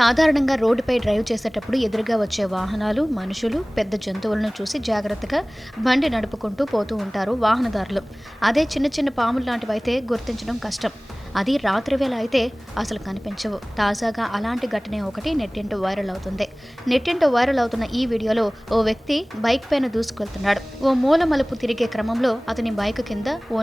సాధారణంగా రోడ్డుపై డ్రైవ్ చేసేటప్పుడు ఎదురుగా వచ్చే వాహనాలు మనుషులు పెద్ద జంతువులను చూసి జాగ్రత్తగా బండి నడుపుకుంటూ పోతూ ఉంటారు వాహనదారులు. అదే చిన్న చిన్న పాములు లాంటివైతే గుర్తించడం కష్టం. అది రాత్రి వేళ అయితే అసలు కనిపించవు. తాజాగా అలాంటి ఘటనే ఒకటి నెట్టింటూ వైరల్ అవుతుంది. నెట్టింటూ వైరల్ అవుతున్న ఈ వీడియోలో ఓ వ్యక్తి బైక్ పైన దూసుకెళ్తున్నాడు. ఓ మూల మలుపు తిరిగే క్రమంలో అతని బైక్ కింద ఓ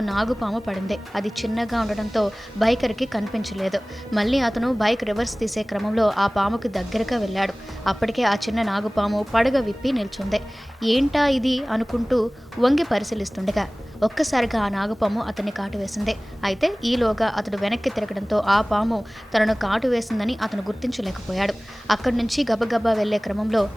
నాగుపాము పడింది. అది చిన్నగా ఉండడంతో బైకర్కి కనిపించలేదు. మళ్ళీ అతను బైక్ రివర్స్ తీసే క్రమంలో ఆ పాముకి దగ్గరగా వెళ్ళాడు. అప్పటికే ఆ చిన్న నాగుపాము పడగ విప్పి నిల్చుంది. ఏంటా ఇది అనుకుంటూ వంగి పరిశీలిస్తుండగా ఒక్కసారిగా ఆ నాగుపాము అతన్ని కాటు వేసింది అయితే ఈలోగా అతడు వెనక్కి తిరగడంతో ఆ పాము తనను కాటు వేసిందని అతను గుర్తించలేకపోయాడు. అక్కడి నుంచి గబగబా వెళ్ళే క్రమంలో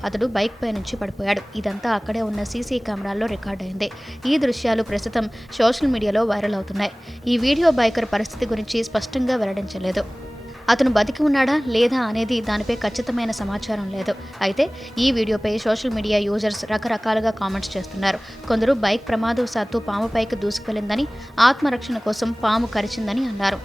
అతడు బైక్ పై నుంచి పడిపోయాడు. ఇదంతా అక్కడే ఉన్న సీసీ కెమెరాల్లో రికార్డ్ అయింది. ఈ దృశ్యాలు ప్రస్తుతం సోషల్ మీడియాలో వైరల్ అవుతున్నాయి. ఈ వీడియో బైకర్ పరిస్థితి గురించి స్పష్టంగా వెల్లడించలేదు. అతను బతికి ఉన్నాడా లేదా అనేది దానిపై ఖచ్చితమైన సమాచారం లేదు. అయితే ఈ వీడియోపై సోషల్ మీడియా యూజర్స్ రకరకాలుగా కామెంట్స్ చేస్తున్నారు. కొందరు బైక్ ప్రమాదవశాత్తు పాము పైకి దూసుకెళ్ళిందని ఆత్మరక్షణ కోసం పాము కరిచిందని అన్నారు.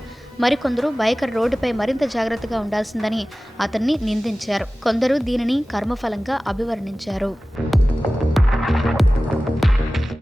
మరికొందరు బైకర్ రోడ్డుపై మరింత జాగ్రత్తగా ఉండాల్సిందని అతన్ని నిందించారు. కొందరు దీనిని కర్మఫలంగా అభివర్ణించారు.